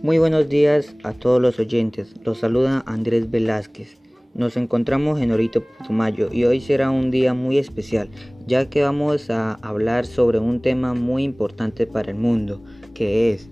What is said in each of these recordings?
Muy buenos días a todos los oyentes. Los saluda Andrés Velázquez. Nos encontramos en Orito Putumayo y hoy será un día muy especial, ya que vamos a hablar sobre un tema muy importante para el mundo, que es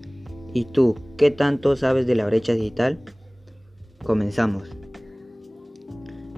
¿Y tú qué tanto sabes de la brecha digital? Comenzamos.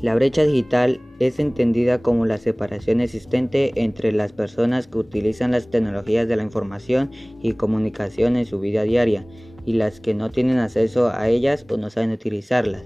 La brecha digital es entendida como la separación existente entre las personas que utilizan las tecnologías de la información y comunicación en su vida diaria y las que no tienen acceso a ellas o no saben utilizarlas.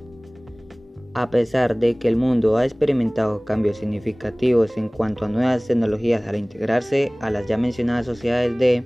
A pesar de que el mundo ha experimentado cambios significativos en cuanto a nuevas tecnologías al integrarse a las ya mencionadas sociedades de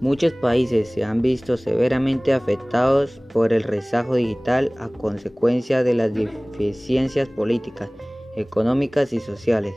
Muchos países se han visto severamente afectados por el rezago digital a consecuencia de las deficiencias políticas, económicas y sociales.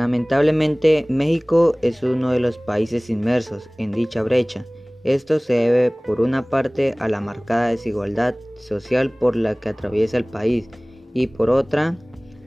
Lamentablemente, México es uno de los países inmersos en dicha brecha. Esto se debe por una parte a la marcada desigualdad social por la que atraviesa el país y por otra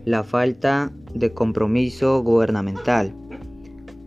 la falta de compromiso gubernamental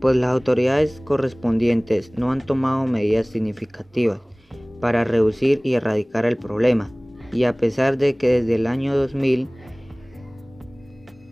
pues las autoridades correspondientes no han tomado medidas significativas para reducir y erradicar el problema, y a pesar de que desde el año 2000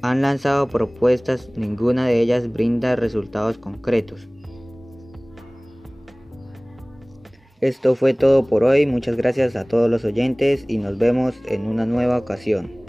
han lanzado propuestas, ninguna de ellas brinda resultados concretos. Esto fue todo por hoy, muchas gracias a todos los oyentes y nos vemos en una nueva ocasión.